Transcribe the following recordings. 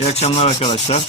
İyi akşamlar arkadaşlar.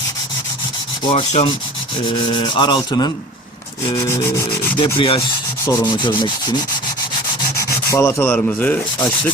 Bu akşam e, Araltı'nın e, debriyaj sorununu çözmek için balatalarımızı açtık.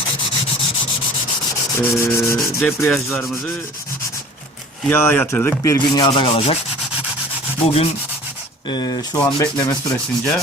E, debriyajlarımızı yağa yatırdık. Bir gün yağda kalacak. Bugün e, şu an bekleme süresince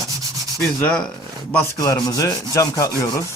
biz de baskılarımızı cam katlıyoruz.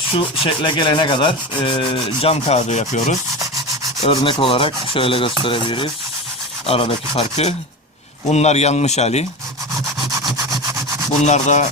Şu şekle gelene kadar e, cam kağıdı yapıyoruz. Örnek olarak şöyle gösterebiliriz. Aradaki farkı. Bunlar yanmış hali. Bunlar da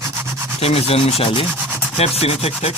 temizlenmiş hali. Hepsini tek tek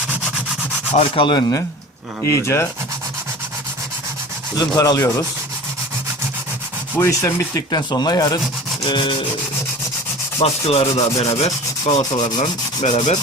arkalı önlü iyice zımparalıyoruz. Bu işlem bittikten sonra yarın e, baskıları da beraber balatalarla beraber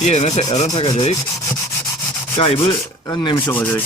yerine tekrardan takacağız. Kaybı önlemiş olacak.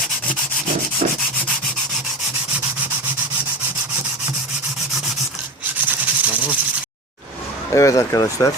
Evet arkadaşlar.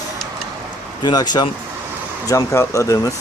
Dün akşam cam kağıtladığımız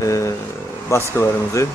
e, baskılarımızı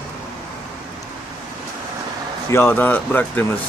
yağda bıraktığımız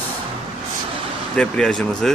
debriyajımızı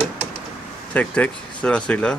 tek tek sırasıyla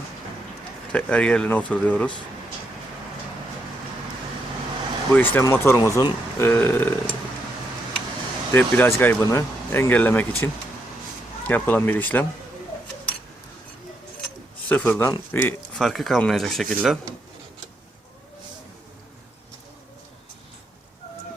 tekrar yerine oturuyoruz. Bu işlem motorumuzun e, debriyaj kaybını engellemek için yapılan bir işlem. Sıfırdan bir farkı kalmayacak şekilde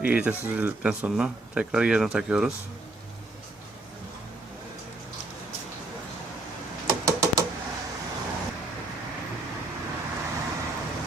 iyice süzüldükten sonra tekrar yerine takıyoruz.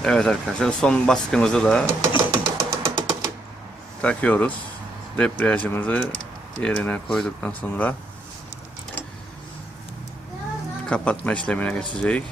Evet arkadaşlar son baskımızı da takıyoruz. Debriyajımızı yerine koyduktan sonra kapatma işlemine geçeceğiz.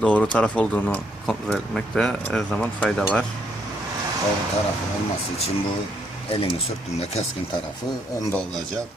Doğru taraf olduğunu kontrol etmekte her zaman fayda var. Doğru tarafın olması için bu elini sürttüğünde keskin tarafı önde olacak.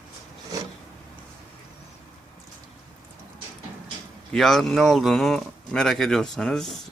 Yağın ne olduğunu merak ediyorsanız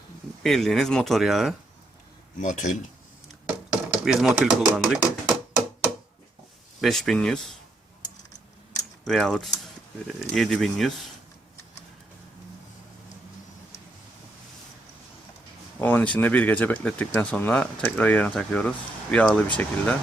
bildiğiniz motor yağı. Motil Biz motil kullandık. 5100 veyahut e, 7100 Onun içinde bir gece beklettikten sonra tekrar yerine takıyoruz. Yağlı bir şekilde.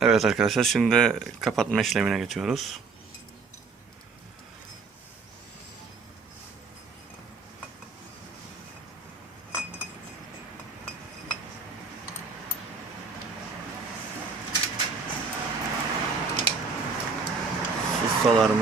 Evet arkadaşlar şimdi kapatma işlemine geçiyoruz.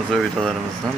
Ustalarımızı, vidalarımızdan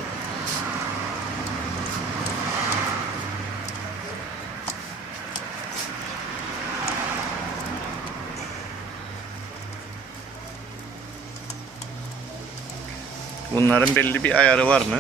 Bunların belli bir ayarı var mı?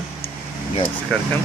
yok. Sıkarken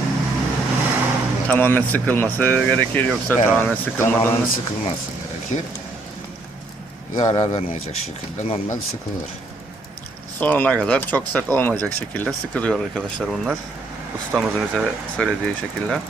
tamamen sıkılması gerekir yoksa Evet, tamamen sıkılmadan tamamen mı? sıkılması gerekir. Zarar vermeyecek şekilde normal sıkılır. Sonuna kadar çok sert olmayacak şekilde sıkılıyor arkadaşlar bunlar. Ustamızın bize söylediği şekilde.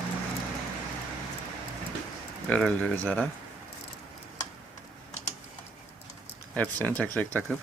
Görüldüğü üzere. Hepsini tek tek takıp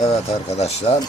Evet arkadaşlar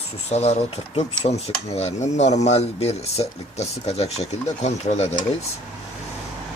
sustaları oturttuk. Son sıkmalarını normal bir sertlikte sıkacak şekilde kontrol ederiz.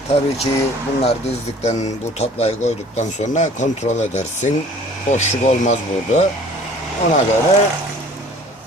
Tabii ki bunlar dizdikten bu tablayı koyduktan sonra kontrol edersin. Boşluk olmaz burada. Ona göre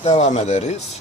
devam ederiz.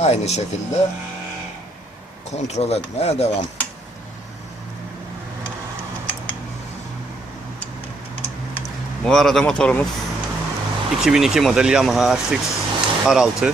Aynı şekilde kontrol etmeye devam. Bu arada motorumuz 2002 model Yamaha RX R6.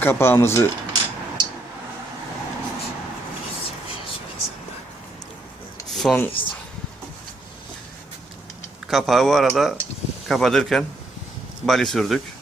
Kapağımızı son kapağı bu arada kapatırken Bali sürdük.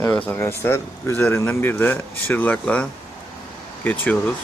Evet arkadaşlar üzerinden bir de şırlakla geçiyoruz.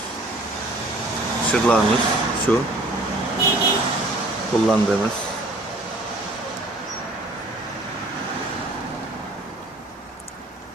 Şırlağımız şu. Kullandığımız.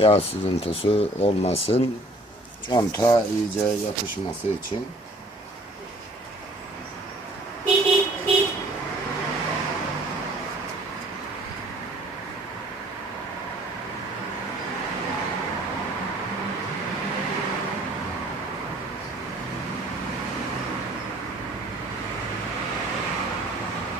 Yağ sızıntısı olmasın. Conta iyice yapışması için. Evet.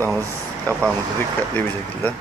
Ustamız kapağımızı dikkatli bir şekilde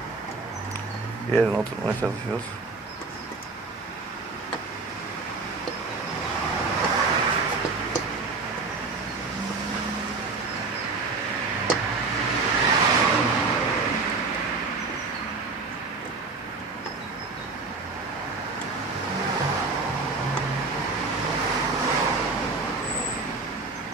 yerine oturtmaya çalışıyoruz.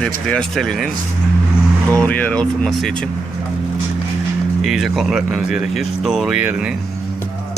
Debriyaj telinin doğru yere oturması için iyice kontrol etmemiz gerekir. Doğru yerini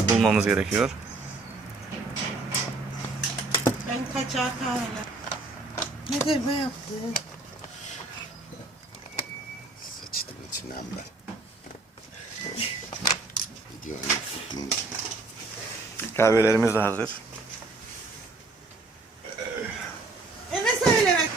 bulmamız gerekiyor. Ben kaçar kahveler. Ne derme yaptı? Sıçtım içinden ben. Tuttum. Kahvelerimiz de hazır. E ne söylemek?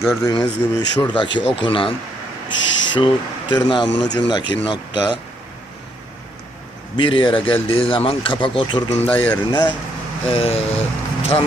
Gördüğünüz gibi şuradaki okunan şu tırnağımın ucundaki nokta bir yere geldiği zaman kapak oturduğunda yerine eee, tam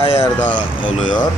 ayarda oluyor.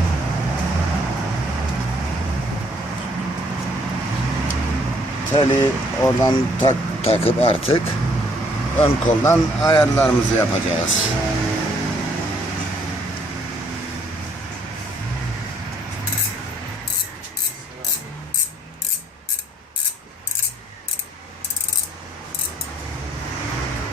Teli oradan tak, takıp artık ön koldan ayarlarımızı yapacağız.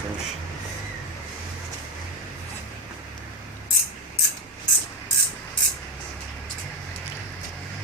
Başlamış.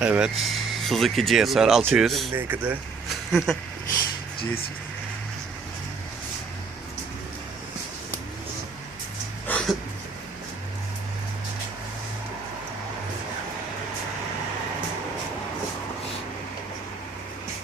Evet. Suzuki GSR 600. Naked'ı. GS.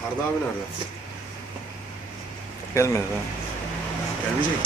Arda abi nerede? Ha. Gelmeyecek.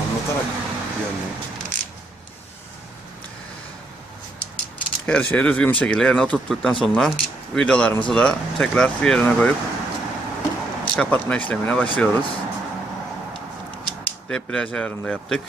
Anlatarak yani. Her şeyi düzgün bir şekilde yerine oturttuktan sonra vidalarımızı da tekrar yerine koyup kapatma işlemine başlıyoruz. Debriyaj ayarını da yaptık.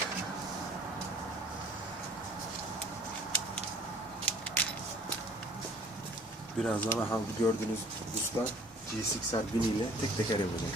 Birazdan aha gördüğünüz usta G6R 1000 ile tek teker yapacak.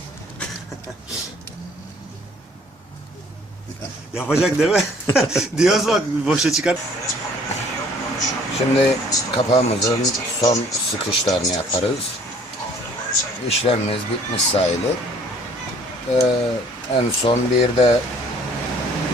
Yapacak değil mi? Diyoruz bak boşa çıkar. Şimdi kapağımızın son sıkışlarını yaparız. İşlemimiz bitmiş sayılır. Ee, en son bir de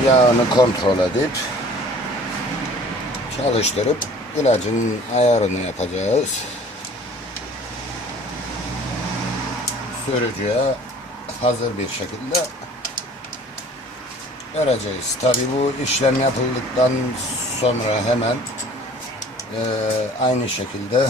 yağını kontrol edip çalıştırıp ilacın ayarını yapacağız. Sürücüye hazır bir şekilde vereceğiz. Tabi bu işlem yapıldıktan sonra hemen ee, aynı şekilde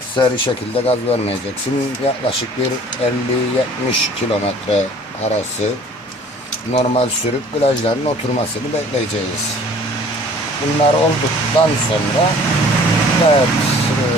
seri şekilde gaz vermeyeceksin. Yaklaşık bir 50-70 kilometre arası normal sürüp plajların oturmasını bekleyeceğiz. Bunlar olduktan sonra evet, e,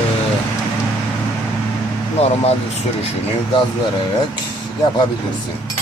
normal sürüşünü gaz vererek yapabilirsin.